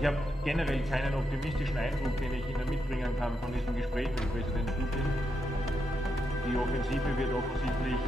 Ich habe generell keinen optimistischen Eindruck, den ich Ihnen mitbringen kann von diesem Gespräch mit Präsident Putin. Die Offensive wird offensichtlich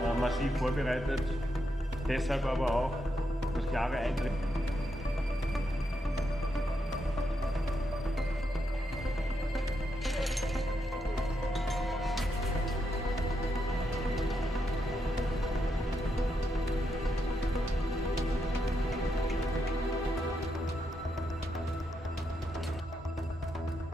äh, massiv vorbereitet. Deshalb aber auch das klare Eintreten.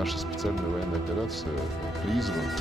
Наша специальная военная операция призвана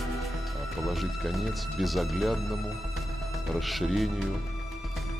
а, положить конец безоглядному расширению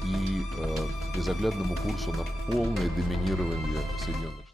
и э, безоглядному курсу на полное доминирование Соединенных.